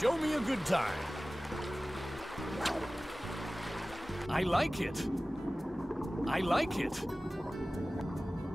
Show me a good time. I like it. I like it.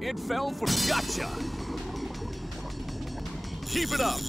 It fell for gotcha. Keep it up.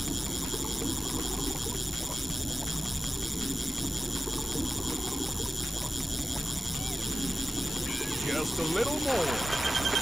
Just a little more.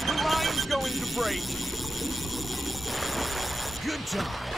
The line's going to break. Good job.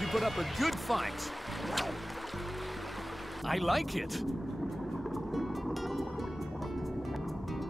You put up a good fight. I like it.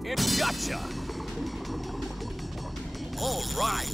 It gotcha. All right.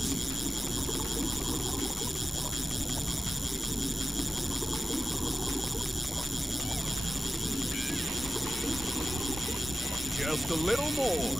Just a little more.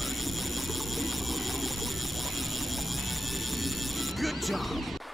Good job.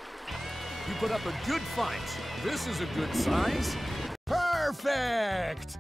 You put up a good fight. This is a good size. Perfect!